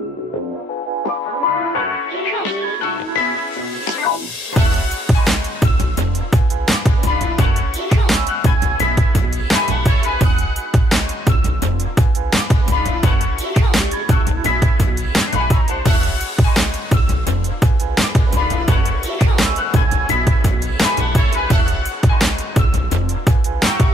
Alright,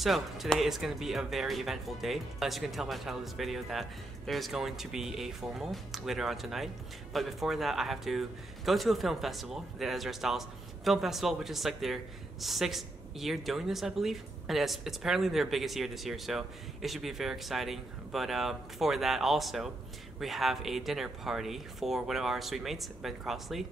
so today is going to be a very eventful day. As you can tell by the title of this video that there's going to be a formal later on tonight. But before that, I have to go to a film festival, the Ezra Stiles Film Festival, which is like their sixth year doing this, I believe. And it's, it's apparently their biggest year this year, so it should be very exciting. But um, before that, also, we have a dinner party for one of our suite mates, Ben Crossley.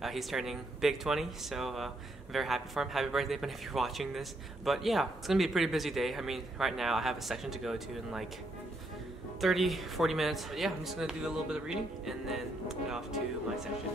Uh, he's turning big 20, so uh, I'm very happy for him. Happy birthday, Ben, if you're watching this. But yeah, it's gonna be a pretty busy day. I mean, right now I have a section to go to in like 30, 40 minutes. But yeah, I'm just gonna do a little bit of reading and then get off to my section.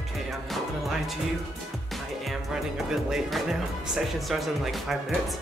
Okay, I'm not gonna lie to you. I am running a bit late right now. Session starts in like five minutes,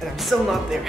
and I'm still not there.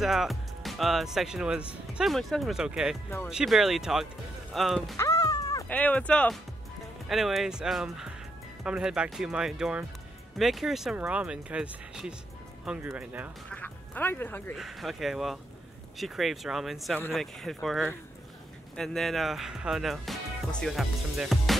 Turns out uh, section was section, section was okay. she barely talked. Um, Hey, what's up? Anyways, um, I'm gonna head back to my dorm. Make her some ramen because she's hungry right now. I'm not even hungry. Okay, well, she craves ramen, so I'm gonna make it for her. And then, uh, I don't know. We'll see what happens from there.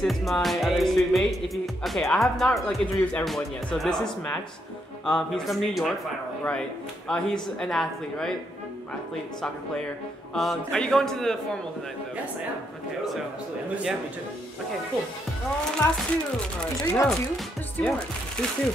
This is my other suite mate. If you okay, I have not like introduced everyone yet. So this is Max. Um, he's from New York, right? Uh, he's an athlete, right? Athlete, soccer player. Um, are you going to the formal tonight, though? Yes, I am. Okay, Totally, so absolutely. I'm yeah. me too. okay, cool. Oh, last two. Alright, You sure you no. want two? There's two Yeah, more. please do.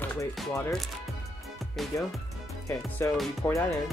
No, wait, water. Here you go. Okay, so you pour that in.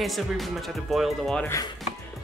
Okay, so we pretty much have to boil the water.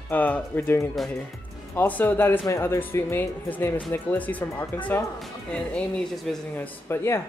Uh, we're doing it right here. Also, that is my other suite mate. His name is Nicholas. He's from Arkansas, and Amy is just visiting us. But yeah,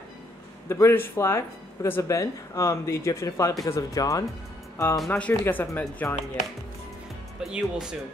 the British flag because of Ben. Um, the Egyptian flag because of John. Um, not sure if you guys have met John yet, but you will soon.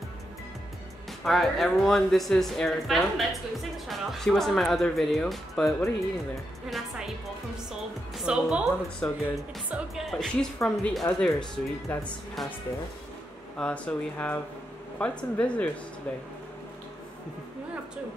All right, everyone. This is Erica. Let's go. Take a shot off. She was in my other video, but what are you eating there? An acai bowl from Soul Oh, Soul that looks so good. It's so good. But she's from the other suite that's past there. Uh, so we have quite some visitors today. You have two.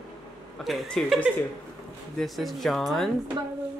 Okay, two, just two. This is John,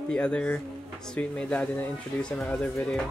the other suite mate that I didn't introduce in my other video.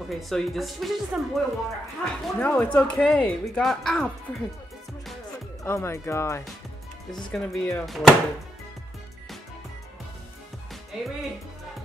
Okay, so you just. We should just boil water. Boiled No, it's okay. We got. Ah, Oh my god. This is gonna be a worth it. Amy!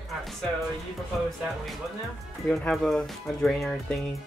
Alright, so you propose that we what now? We don't have a, a drainer thingy.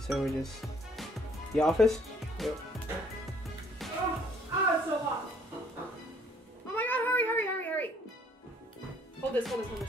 So we just. The office? Yep. Oh, ah, it's so hot. Oh my god, hurry, hurry, hurry, hurry. Hold this, hold this, hold this.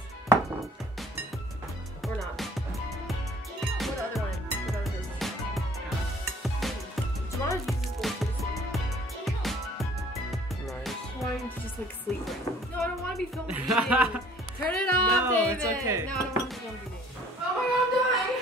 Want him to just like sleep right now. No, I don't want to be filmed eating. Turn it off, No, David. it's okay. No, I don't want to be filmed eating. Oh my god, I'm dying.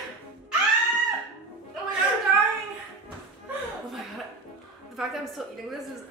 Ah! Oh my god, I'm dying. Oh my god. The fact that I'm still eating this is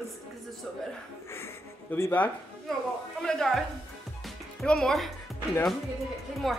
is because it's so good. You'll be back? No, well, I'm gonna die. You want more? No. Take it, take it, take more.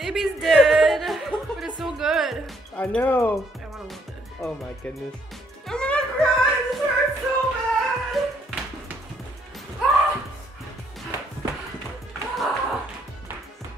Baby's dead, but it's so good. I know. I want a little bit. Oh my goodness.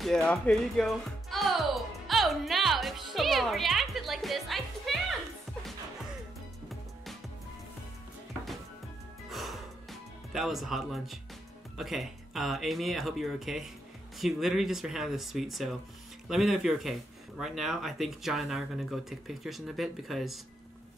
Yeah, here you go. Oh, oh no! If she had reacted like this, I can't. That was a hot lunch. Okay, uh, Amy, I hope you're okay. You literally just ran out of the suite, so let me know if you're okay. Right now, I think John and I are gonna go take pictures in a bit because,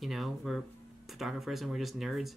you know, we're photographers and we're just nerds,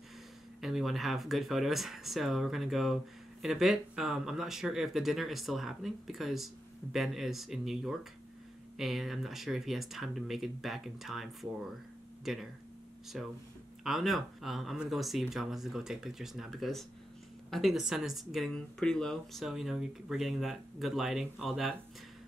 and we want to have good photos. So we're gonna go in a bit. Um, I'm not sure if the dinner is still happening because Ben is in New York, and I'm not sure if he has time to make it back in time for dinner. So I don't know. Um, I'm gonna go see if John wants to go take pictures now because I think the sun is getting pretty low. So you know we- we're getting that good lighting, all that.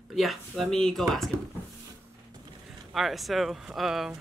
But yeah, let me go ask him. All right, so uh,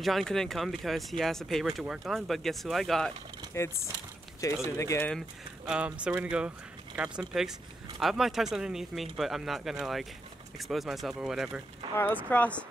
John couldn't come because he has a paper to work on. But guess who I got? It's Jason Oh, yeah. again. Um, so we're gonna go grab some pics. I have my tux underneath me, but I'm not gonna like expose myself or whatever. All right, let's cross.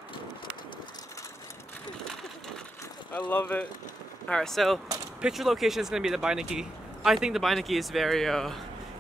I love it. All right, so picture location is gonna be the Beinecke. I think the Beinecke is very, uh,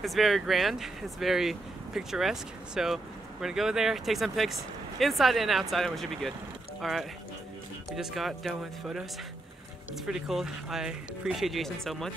it's very grand. It's very picturesque. So we're gonna go there, take some pics, inside and outside, and we should be good. All right, we just got done with photos. It's pretty cool. I appreciate Jason so much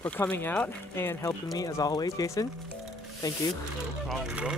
for coming out and helping me as always, Jason. Thank you. Problem, bro.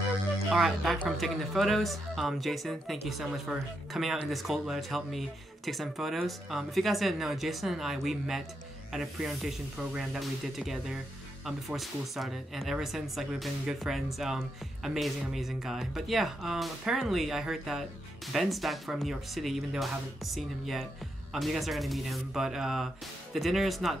All right, back from taking the photos. Um, Jason, thank you so much for coming out in this cold weather to help me take some photos. Um, if you guys didn't know, Jason and I we met at a pre-orientation program that we did together um, before school started, and ever since like we've been good friends. Um, amazing, amazing guy. But yeah, um, apparently I heard that Ben's back from New York City, even though I haven't seen him yet. Um, you guys are gonna meet him, but uh, the dinner is not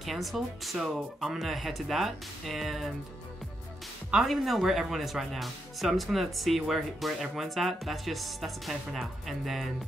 canceled, so I'm gonna head to that and I don't even know where everyone is right now, so I'm just gonna see where where everyone's at. That's just that's the plan for now, and then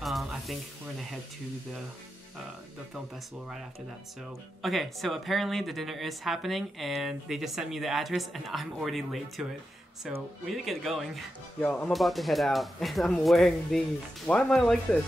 um, I think we're gonna head to the uh, the film festival right after that. So okay, so apparently the dinner is happening, and they just sent me the address, and I'm already late to it. So we need to get going. Yo, I'm about to head out, and I'm wearing these. Why am I like this?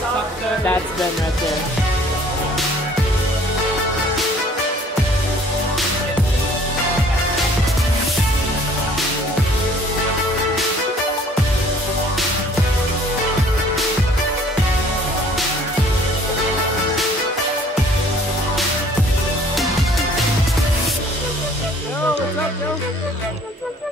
That's Ben right there.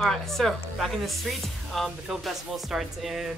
Alright, so back in the street. Um, the film festival starts in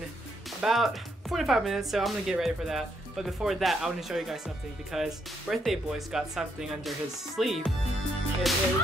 about 45 minutes, so I'm gonna get ready for that. But before that, I want to show you guys something because Birthday Boy's got something under his sleeve. It is.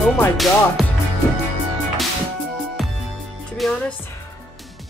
Oh my gosh. To be honest,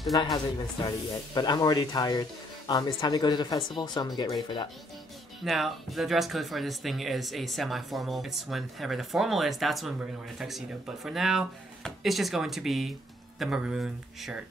the night hasn't even started yet, but I'm already tired. Um, it's time to go to the festival, so I'm gonna get ready for that. Now, the dress code for this thing is a semi-formal. It's whenever the formal is, that's when we're gonna wear a tuxedo. But for now, it's just going to be the maroon shirt.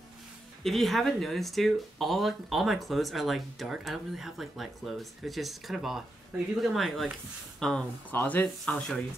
If you haven't noticed too, all like all my clothes are like dark. I don't really have like light clothes. It's just kind of odd. Like if you look at my like um closet, I'll show you.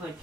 Like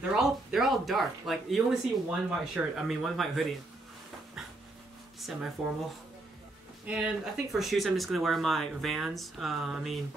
they're all they're all dark. Like you only see one white shirt. I mean one white hoodie. Semi formal. And I think for shoes, I'm just gonna wear my Vans. Uh, I mean,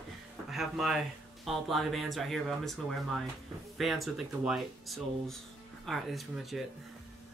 I have my all black Vans right here, but I'm just gonna wear my Vans with like the white soles. All right, that's pretty much it.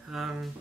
Um,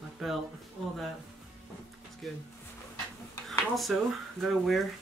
black belt, all that. It's good. Also, I gotta wear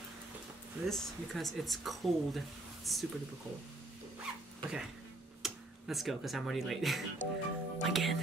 this because it's cold. It's super duper cold. Okay, let's go because I'm already late. Again.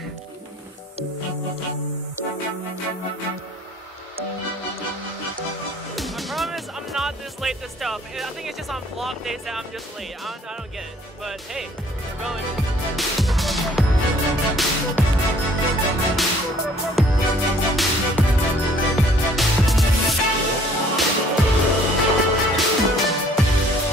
I promise I'm not this late to stuff. I think it's just on vlog days that I'm just late. I don't, I don't get it. But hey, we're going.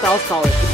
Stiles College.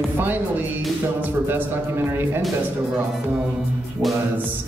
And finally, films for Best Documentary and Best Overall Film was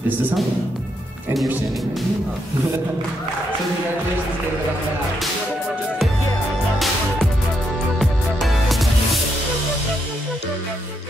This Is Home. And you're standing right here. so congratulations, David, on that.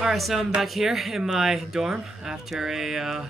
Alright, so I'm back here in my dorm after a uh,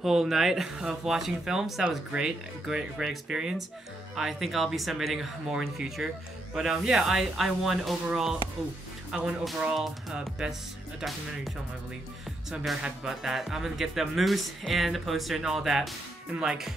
whole night of watching films. That was great, great, great experience. I think I'll be submitting more in future. But um, yeah, I, I won overall. Oh, I won overall uh, best documentary film, I believe. So I'm very happy about that. I'm gonna get the moose and the poster and all that in like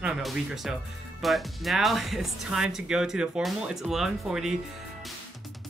I don't know a week or so. But now it's time to go to the formal. It's 11:40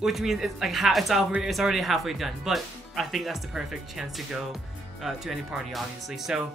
which means it's like it's already it's already halfway done. But I think that's the perfect chance to go uh, to any party, obviously. So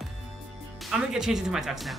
I'm gonna get changed into my tux now.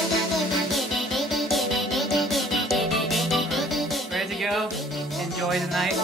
Ready to? Enjoy the night.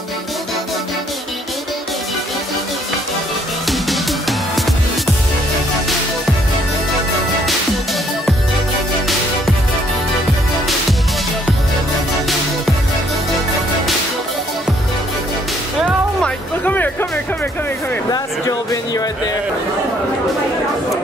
Oh my! Oh, come here! Come here! Come here! Come here! Come here! That's Joel Vinny right there.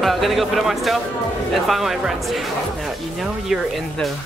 Uh, gonna go put up my stuff and find my friends. Now you know you're in the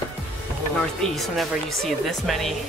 Northeast whenever you see this many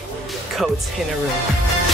coats in a room.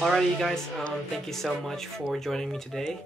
Alrighty, you guys. Um, thank you so much for joining me today.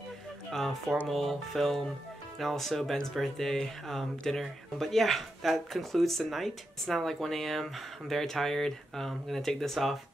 Uh, formal film and also Ben's birthday um, dinner. But yeah, that concludes the night. It's not like 1 a.m. I'm very tired. Um, I'm gonna take this off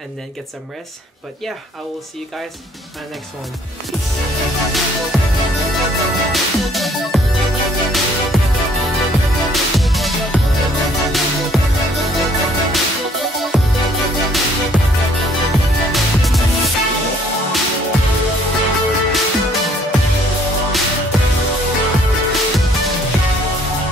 and then get some rest. But yeah, I will see you guys on the next one.